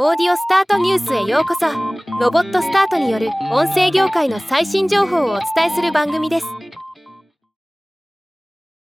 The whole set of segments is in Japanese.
オーディオスタートニュースへようこそ。ロボットスタートによる音声業界の最新情報をお伝えする番組です。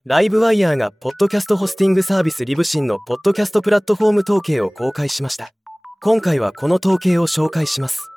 ライブワイヤーがポッドキャストホスティングサービスリブシンのポッドキャストプラットフォーム統計を公開しました。今回はこの統計を紹介します。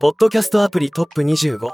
ポッドキャストアプリトップ25引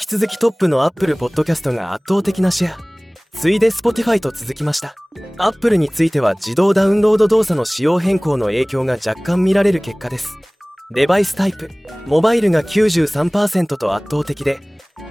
き続きトップのアップルポッドキャストが圧倒的なシェア。次いで Spotify と続きました。Apple については自動ダウンロード動作の仕様変更の影響が若干見られる結果です。デバイスタイプモバイルが93%と圧倒的で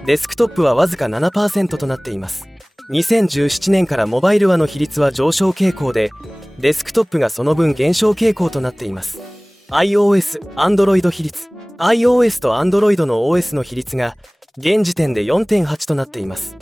デスクトップはわずか7%となっています。2017年からモバイル話の比率は上昇傾向でデスクトップがその分減少傾向となっています。iOS、Android 比率 iOS と Android の OS の比率が現時点で4.8となっています。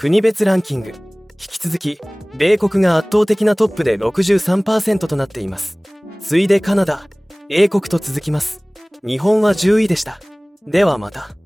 国別ランキング。引き続き米国が圧倒的なトップで63%となっています。次いでカナダ英国と続きます。日本は10位でした。ではまた。